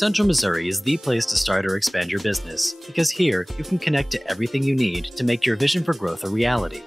Central Missouri is the place to start or expand your business because here you can connect to everything you need to make your vision for growth a reality.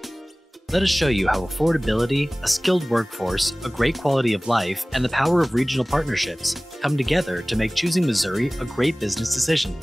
Let us show you how affordability, a skilled workforce, a great quality of life, and the power of regional partnerships come together to make choosing Missouri a great business decision.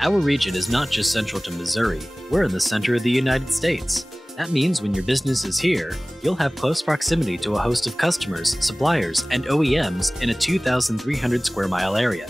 Our region is not just central to Missouri, we're in the center of the United States. That means when your business is here, you'll have close proximity to a host of customers, suppliers, and OEMs in a 2,300 square mile area.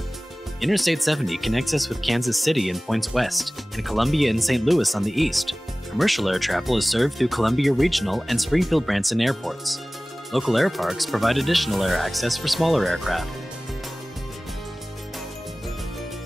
Interstate 70 connects us with Kansas City and points west, and Columbia and St. Louis on the east. Commercial air travel is served through Columbia Regional and Springfield Branson airports. Local air parks provide additional air access for smaller aircraft.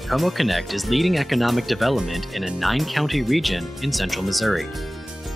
Co-Mo Connect is leading economic development in a nine county region in central Missouri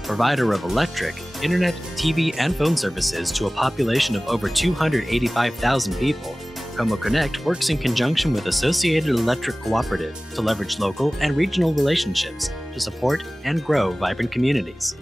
provider of electric, internet, TV, and phone services to a population of over 285,000 people, Co-Mo Connect works in conjunction with Associated Electric Cooperative to leverage local and regional relationships to support and grow vibrant communities.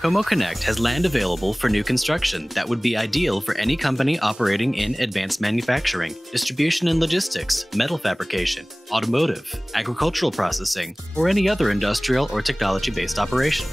Co-Mo Connect has land available for new construction that would be ideal for any company operating in advanced manufacturing, distribution and logistics, metal fabrication, automotive, agricultural processing, or any other industrial or technology based operation.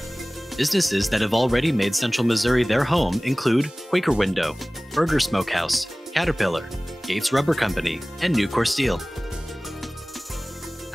Businesses that have already made Central Missouri their home include Quaker Window, Burger Smokehouse, Caterpillar, Gates Rubber Company, and Nucor Steel.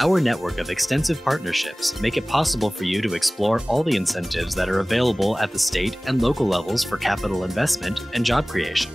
Our network of extensive partnerships make it possible for you to explore all the incentives that are available at the state and local levels for capital investment and job creation.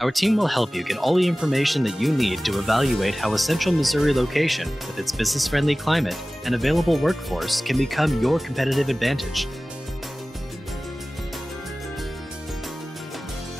Our team will help you get all the information that you need to evaluate how a central Missouri location, with its business friendly climate and available workforce, can become your competitive advantage.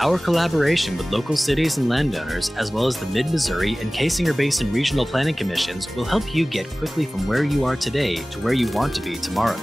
Our collaboration with local cities and landowners, as well as the Mid Missouri and Kaysinger Basin Regional Planning Commissions, will help you get quickly from where you are today to where you want to be tomorrow.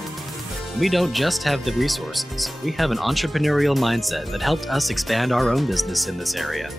And we don't just have the resources, we have an entrepreneurial mindset that helped us expand our own business in this area.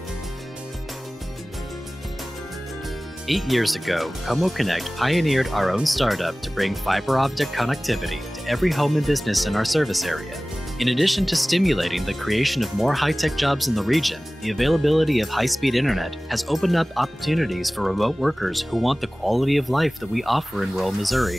Eight years ago, Co-Mo Connect pioneered our own startup to bring fiber optic connectivity to every home and business in our service area. In addition to stimulating the creation of more high tech jobs in the region, the availability of high speed internet has opened up opportunities for remote workers who want the quality of life that we offer in rural Missouri.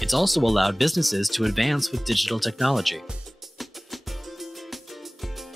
It's also allowed businesses to advance with digital technology.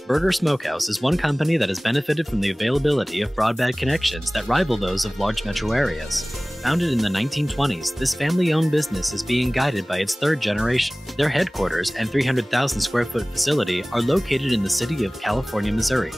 Burger Smokehouse is one company that has benefited from the availability of broadband connections that rival those of large metro areas. Founded in the 1920s, this family owned business is being guided by its third generation. Their headquarters and 300,000 square foot facility are located in the city of California, Missouri.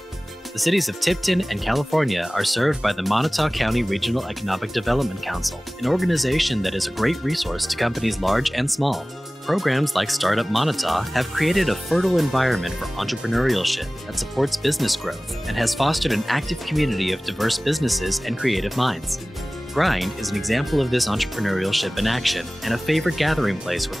The cities of Tipton and California are served by the Moniteau County Regional Economic Development Council, an organization that is a great resource to companies large and small. Programs like Startup Moniteau have created a fertile environment for entrepreneurship that supports business growth and has fostered an active community of diverse businesses and creative minds. Grind is an example of this entrepreneurship in action and a favorite gathering place where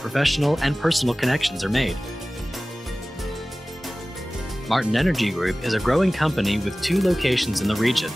professional and personal connections are made. Martin Energy Group is a growing company with two locations in the region,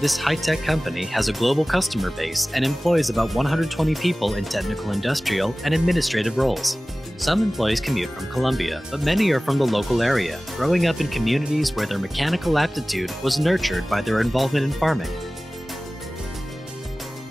this high tech company has a global customer base and employs about 120 people in technical, industrial, and administrative roles. Some employees commute from Columbia, but many are from the local area, growing up in communities where their mechanical aptitude was nurtured by their involvement in farming.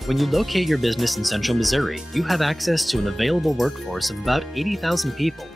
When you locate your business in central Missouri, you have access to an available workforce of about 80,000 people.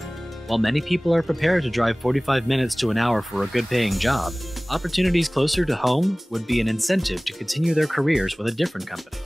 While many people are prepared to drive 45 minutes to an hour for a good paying job, opportunities closer to home would be an incentive to continue their careers with a different company.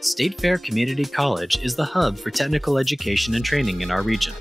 State Fair Community College is the hub for technical education and training in our region.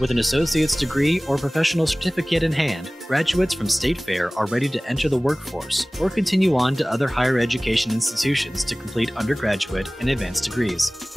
With an associate's degree or professional certificate in hand, graduates from State Fair are ready to enter the workforce or continue on to other higher education institutions to complete undergraduate and advanced degrees.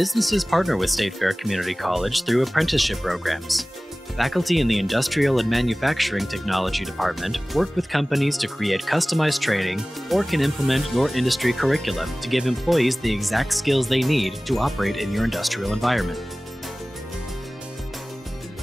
Businesses partner with State Fair Community College through apprenticeship programs, Faculty in the Industrial and Manufacturing Technology Department work with companies to create customized training or can implement your industry curriculum to give employees the exact skills they need to operate in your industrial environment.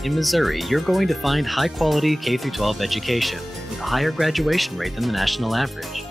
In Missouri, you're going to find high quality K 12 education with a higher graduation rate than the national average.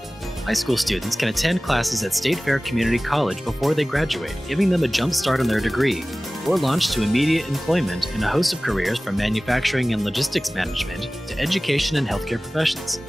High school students can attend classes at State Fair Community College before they graduate, giving them a jump start on their degree, or launch to immediate employment in a host of careers from manufacturing and logistics management to education and healthcare professions.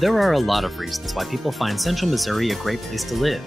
There are a lot of reasons why people find Central Missouri a great place to live.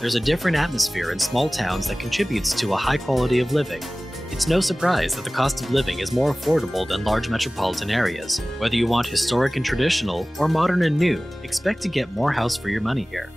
There's a different atmosphere in small towns that contributes to a high quality of living, it's no surprise that the cost of living is more affordable than large metropolitan areas. Whether you want historic and traditional, or modern and new, expect to get more house for your money here.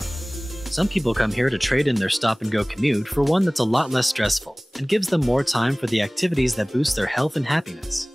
Some people come here to trade in their stop and go commute for one that's a lot less stressful and gives them more time for the activities that boost their health and happiness.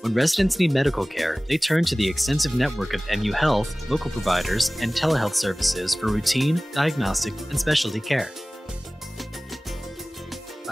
When residents need medical care, they turn to the extensive network of MU Health, local providers, and telehealth services for routine, diagnostic, and specialty care.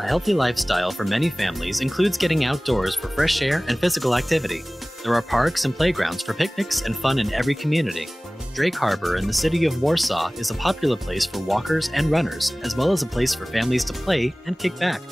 A healthy lifestyle for many families includes getting outdoors for fresh air and physical activity. There are parks and playgrounds for picnics and fun in every community. Drake Harbor in the city of Warsaw is a popular place for walkers and runners, as well as a place for families to play and kick back.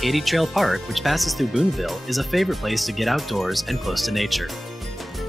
Katy Trail Park, which passes through Boonville, is a favorite place to get outdoors and close to nature.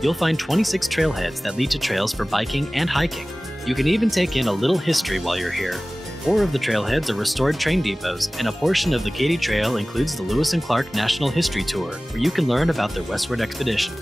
You'll find 26 trailheads that lead to trails for biking and hiking. You can even take in a little history while you're here, Four of the trailheads are restored train depots, and a portion of the Katy Trail includes the Lewis and Clark National History Tour, where you can learn about their westward expedition.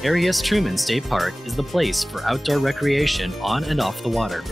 Harry S. Truman State Park is the place for outdoor recreation on and off the water.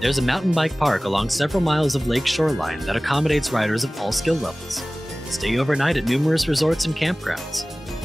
There's a mountain bike park along several miles of lake shoreline that accommodates riders of all skill levels. Stay overnight at numerous resorts and campgrounds.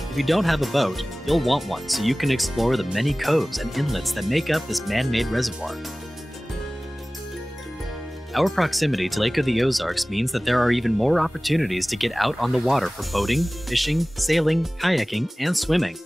If you don't have a boat, you'll want one so you can explore the many coves and inlets that make up this man-made reservoir. Our proximity to Lake of the Ozarks means that there are even more opportunities to get out on the water for boating, fishing, sailing, kayaking, and swimming.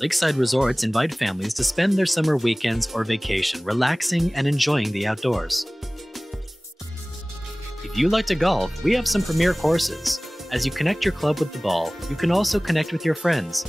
Lakeside resorts invite families to spend their summer weekends or vacation relaxing and enjoying the outdoors. If you like to golf, we have some premier courses. As you connect your club with the ball, you can also connect with your friends.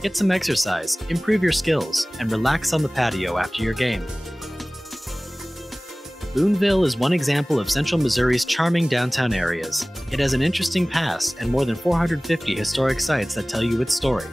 Get some exercise, improve your skills, and relax on the patio after your game. Boonville is one example of central Missouri's charming downtown areas. It has an interesting past and more than 450 historic sites that tell you its story.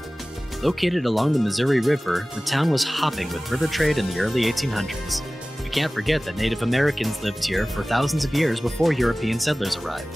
Located along the Missouri River, the town was hopping with river trade in the early 1800s. We can't forget that Native Americans lived here for thousands of years before European settlers arrived.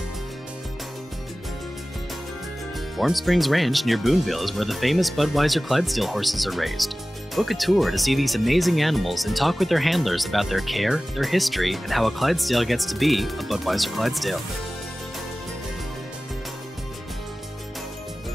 Warm Springs Ranch near Boonville is where the famous Budweiser Clydesdale horses are raised. Book a tour to see these amazing animals and talk with their handlers about their care, their history, and how a Clydesdale gets to be a Budweiser Clydesdale.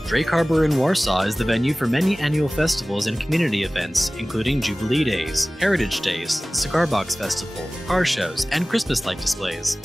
Drake Harbor in Warsaw is the venue for many annual festivals and community events, including Jubilee Days, Heritage Days, Cigar Box Festival, car shows, and Christmas light displays.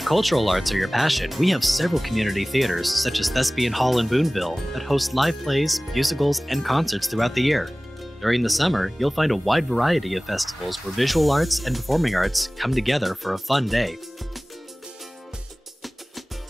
If cultural arts are your passion, we have several community theaters, such as Thespian Hall in Boonville, that host live plays, musicals, and concerts throughout the year. During the summer, you'll find a wide variety of festivals where visual arts and performing arts come together for a fun day.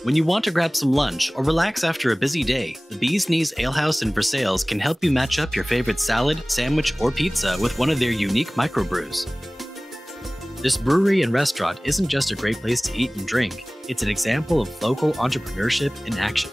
When you want to grab some lunch or relax after a busy day, the Bee's Knees Alehouse in Versailles can help you match up your favorite salad, sandwich, or pizza with one of their unique microbrews. This brewery and restaurant isn't just a great place to eat and drink, it's an example of local entrepreneurship in action.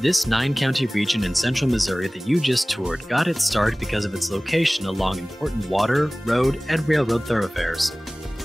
This nine county region in central Missouri that you just toured got its start because of its location along important water, road, and railroad thoroughfares.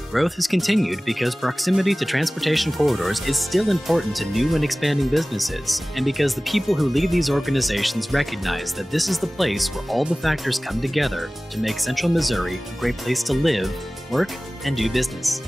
Growth has continued because proximity to transportation corridors is still important to new and expanding businesses, and because the people who lead these organizations recognize that this is the place where all the factors come together to make Central Missouri a great place to live, work, and do business.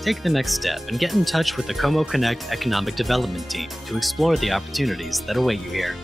Take the next step and get in touch with the Co-Mo Connect Economic Development Team to explore the opportunities that await you here.